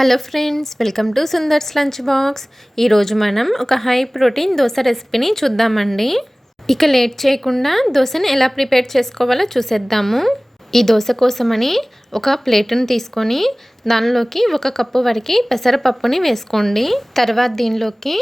Hello friends welcome to Sundar's lunch box ఈరోజు మనం ఒక హై ప్రోటీన్ దోశ రెసిపీని చూద్దామండి. ఇక లేట్ చేయకుండా దోశని ఎలా ప్రిపేర్ చేసుకోవాలో చూసేద్దాము. ఈ దోశ కోసమని ఒక ప్లేట్ని తీసుకొని దానిలోకి ఒక కప్పు వరకు పెసరపప్పుని వేసుకోండి. తర్వాత దీనిలోకి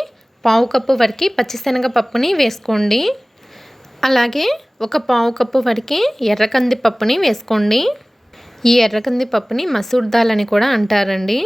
పావు కప్పు వరకు పచ్చిశనగపప్పుని వేసుకోండి. అలాగే ఒక పావు కప్పు వరకు ఎర్రకంది పప్పుని వేసుకోండి. ఈ ఎర్రకంది పప్పుని మసూర్ దాల్ అని కూడా అంటారండి.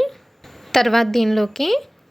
తర్వాత దీనిలోకి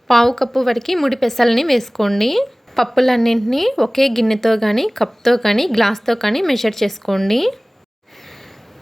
పావు కప్పు వరకు ముడి పెసల్ని వేసుకోండి. పప్పులన్నింటినీ ఒకే గిన్నెతో కానీ కప్తో కానీ గ్లాస్తో కానీ మెషర్ చేసుకోండి.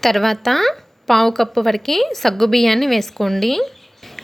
తర్వాత పావు కప్పు వరకు సగ్గు బియ్యాన్ని వేసుకోండి.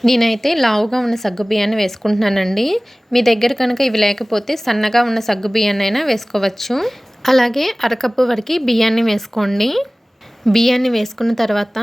నేనైతే లావుగా ఉన్న సగ్గు బియ్యాన్ని వేసుకుంటున్నానండి. మీ దగ్గర కనుక ఇవి లేకపోతే సన్నగా ఉన్న సగ్గు బియ్యాన్ని అయినా వేసుకోవచ్చు. అలాగే అరకప్పు వరకు బియ్యాన్ని వేసుకోండి. బియ్యాన్ని వేసుకున్న తర్వాత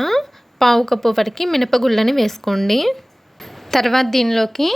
పావు కప్పు వరకు మినపగుళ్ళని వేసుకోండి. తర్వాత దీనిలోకి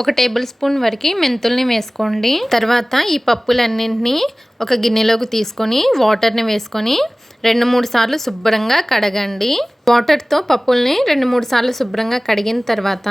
ఒక టేబుల్ స్పూన్ వరకు మెంతుల్ని వేసుకోండి. తర్వాత ఈ పప్పులన్నింటినీ ఒక గిన్నెలోకి తీసుకొని వాటర్ని వేసుకొని రెండు మూడు సార్లు శుభ్రంగా కడగండి. వాటర్తో పప్పుల్ని రెండు మూడు సార్లు శుభ్రంగా కడిగిన తర్వాత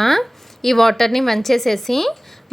ఈ వాటర్ని వంచేసేసి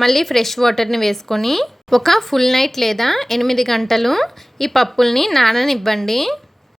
మళ్ళీ ఫ్రెష్ వాటర్ని వేసుకొని ఒక ఫుల్ నైట్ లేదా ఎనిమిది గంటలు ఈ పప్పుల్ని నాననివ్వండి.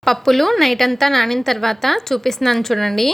పప్పులు నైట్ అంతా నానిన తర్వాత చూపిస్తున్నాను చూడండి.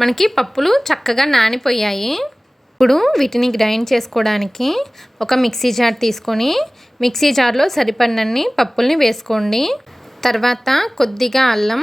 మనకి పప్పులు చక్కగా నానిపోయాయి. ఇప్పుడు వీటిని గ్రైండ్ చేసుకోవడానికి ఒక మిక్సీ జార్ తీసుకొని మిక్సీ జార్లో సరిపడినన్ని పప్పుల్ని వేసుకోండి. తర్వాత కొద్దిగా అల్లం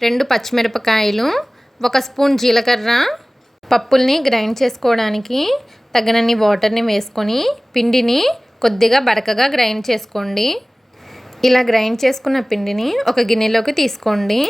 రెండు పచ్చిమిరపకాయలు ఒక స్పూన్ జీలకర్ర పప్పుల్ని గ్రైండ్ చేసుకోవడానికి తగినన్ని వాటర్ని వేసుకొని పిండిని కొద్దిగా బరకగా గ్రైండ్ చేసుకోండి. ఇలా గ్రైండ్ చేసుకున్న పిండిని ఒక గిన్నెలోకి తీసుకోండి.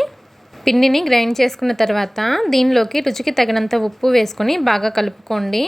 పిండిని గ్రైండ్ చేసుకున్న తర్వాత దీనిలోకి రుచికి తగినంత ఉప్పు వేసుకొని బాగా కలుపుకోండి.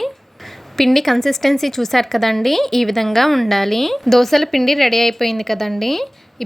పిండి కన్సిస్టెన్సీ చూసారు కదండి? ఈ విధంగా ఉండాలి. దోశల పిండి రెడీ అయిపోయింది కదండి?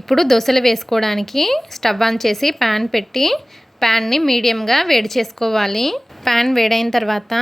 ఇప్పుడు దోశలు వేసుకోవడానికి స్టవ్ ఆన్ చేసి ప్యాన్ పెట్టి ప్యాన్ని మీడియంగా వేడి చేసుకోవాలి. ప్యాన్ వేడైన తర్వాత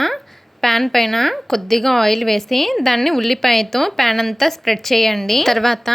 ప్యాన్ పైన కొద్దిగా ఆయిల్ వేసి దాన్ని ఉల్లిపాయతో ప్యాన్ అంతా స్ప్రెడ్ చేయండి. తర్వాత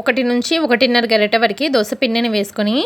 ఒకటి నుంచి ఒకటిన్నర గరిట వరకు దోశ పిండిని వేసుకొని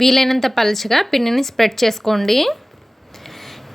వీలైనంత పలుచగా పిండిని స్ప్రెడ్ చేసుకోండి.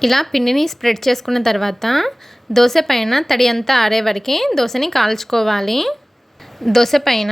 ఇలా పిండిని స్ప్రెడ్ చేసుకున్న తర్వాత దోశ పైన తడి అంతా ఆరే వరకు దోశని కాల్చుకోవాలి. దోశ పైన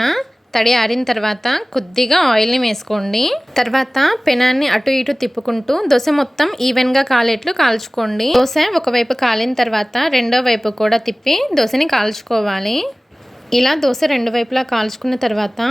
తడి ఆరిన తర్వాత కొద్దిగా ఆయిల్ని వేసుకోండి. తర్వాత పెనాన్ని అటు ఇటు తిప్పుకుంటూ దోశ మొత్తం ఈవెన్గా కాలేట్లు కాల్చుకోండి. దోశ ఒకవైపు కాలిన తర్వాత రెండో వైపు కూడా తిప్పి దోశని కాల్చుకోవాలి. ఇలా దోశ రెండు వైపులా కాల్చుకున్న తర్వాత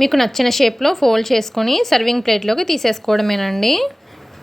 మీకు నచ్చిన షేప్లో ఫోల్డ్ చేసుకొని సర్వింగ్ ప్లేట్లోకి తీసేసుకోవడమేనండి.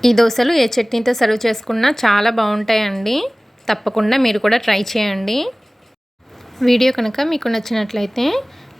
ఈ దోశలు ఏ చట్నీతో సర్వ్ చేసుకున్నా చాలా బాగుంటాయండి. తప్పకుండా మీరు కూడా ట్రై చేయండి. వీడియో కనుక మీకు నచ్చినట్లయితే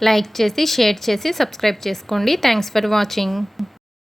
లైక్ చేసి షేర్ చేసి సబ్స్క్రైబ్ చేసుకోండి. Thanks for watching.